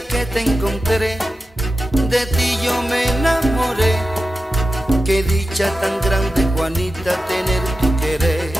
que te encontré, de ti yo me enamoré. Qué dicha tan grande, Juanita, tener tu querer.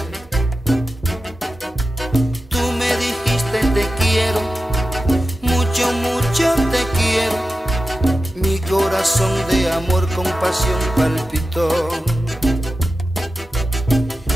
Tú me dijiste te quiero, mucho, mucho te quiero. Mi corazón de amor con pasión palpitó.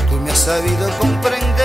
Tú me has sabido comprender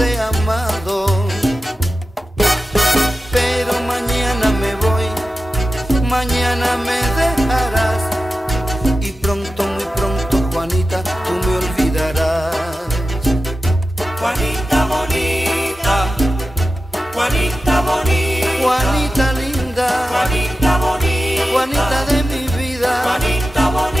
Juanita de mi vida. Juanita bonita,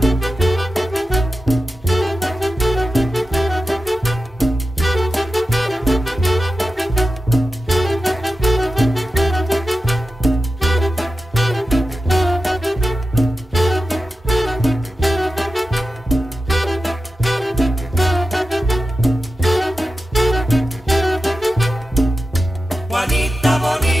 bonita.